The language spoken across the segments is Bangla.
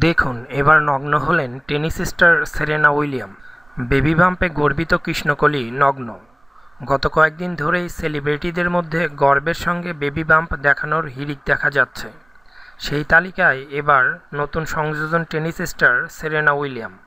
দেখুন, এবার নগ্ন হলেন tennis star Serena William. Baby বাম্পে গর্বিত কৃষ্ণকলি নগ্ন। গত কয়েকদিন ধরেই সেলিব্রিটিদের মধ্যে গর্বের সঙ্গে বেবি বাম্প দেখানোর হিড়িক দেখা যাচ্ছে। সেই তালিকায় এবার নতুন সংযোজন tennis star Serena William.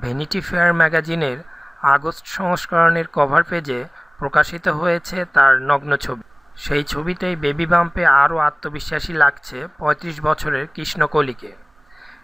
Vanity Fair ম্যাগাজিনের আগস্ট সংস্করণের কভার পেজে প্রকাশিত হয়েছে তার নগ্ন ছবি। সেই ছবিতেই বেবি বাম্পে আরও আত্মবিশ্বাসী লাগছে পঁয়ত্রিশ বছরের কৃষ্ণকলিকে।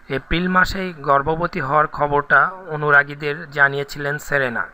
এপ্রিল মাসেই গর্ভবতী হওয়ার খবরটা অনুরাগীদের জানিয়েছিলেন সেরেনা।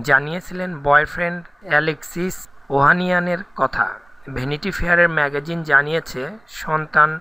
জানিয়েছিলেন বয়ফ্রেন্ড অ্যালেক্সিস ওহানিয়ানের কথা। ভ্যানিটি ফেয়ারের ম্যাগাজিন জানিয়েছে, সন্তান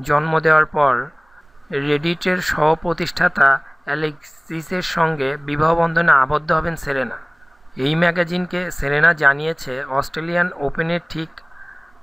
জন্ম দেওয়ার পর রেডিটের সহ প্রতিষ্ঠাতা অ্যালেক্সিসের সঙ্গে বিবাহবন্ধনে আবদ্ধ হবেন সেরেনা। এই ম্যাগাজিনকে সেরেনা জানিয়েছে অস্ট্রেলিয়ান ওপেনের ঠিক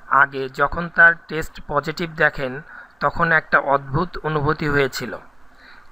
আগে যখন তার টেস্ট পজিটিভ দেখেন, তখন একটা অদ্ভুত অনুভূতি হয়েছিল।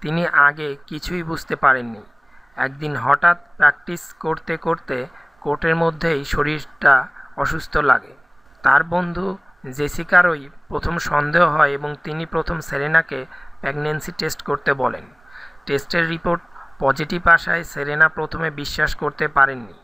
তিনি আগে কিছুই বুঝতে পারেননি। একদিন হঠাৎ প্র্যাকটিস করতে করতে কোর্টের মধ্যেই শরীরটা অসুস্থ লাগে। তার বন্ধু জেসিকারই প্রথম সন্দেহ হয় এবং তিনি প্রথম সেরেনাকে প্রেগনেন্সি টেস্ট করতে বলেন। টেস্টের রিপোর্ট পজিটিভ আসায় সেরেনা প্রথমে বিশ্বাস করতে পারেননি,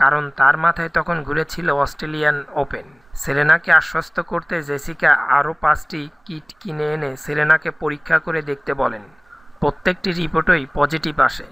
কারণ তার মাথায় তখন ঘুরেছিল অস্ট্রেলিয়ান ওপেন। সেরেনাকে আশ্বস্ত করতে জেসিকা আরও পাঁচটি কিট কিনে এনে সেরেনাকে পরীক্ষা করে দেখতে বলেন। প্রত্যেকটি রিপোর্টই পজিটিভ আসে।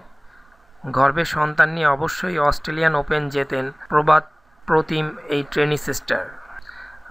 গর্ভে সন্তান নিয়ে অবশ্যই অস্ট্রেলিয়ান ওপেন জেতেন প্রবাদ প্রতিম এই ট্রেনি স্টার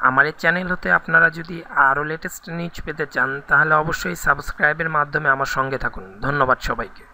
আমার এই চ্যানেল হতে আপনারা যদি আরও লেটেস্ট নিউজ পেতে চান, তাহলে অবশ্যই সাবস্ক্রাইবের মাধ্যমে আমার সঙ্গে থাকুন। ধন্যবাদ সবাইকে।